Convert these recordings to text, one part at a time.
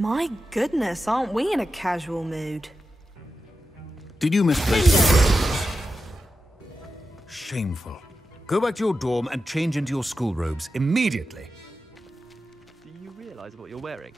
My goodness, aren't we in a casual mood? Did you misplace your robes? Shameful. Go back to your dorm and change into your school robes immediately. Do you realize what you're wearing?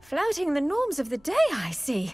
Flouting the norms of the day, I see.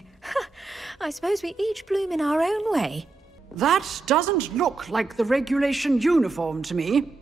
I suppose we each bloom in our own way. That doesn't look like the regulation uniform to me.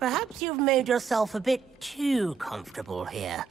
Perhaps you've made yourself a bit too comfortable here.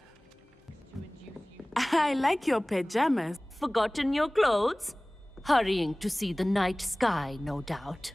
I like your pajamas. Forgotten your clothes? Hurrying to see the night sky, no doubt.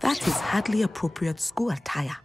That is hardly appropriate school attire.